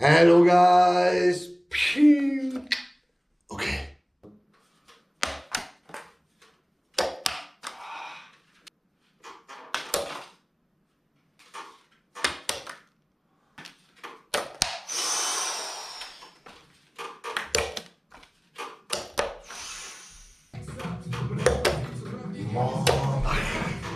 Hello guys. Okay.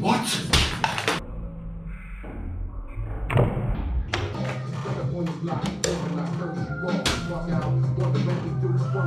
What?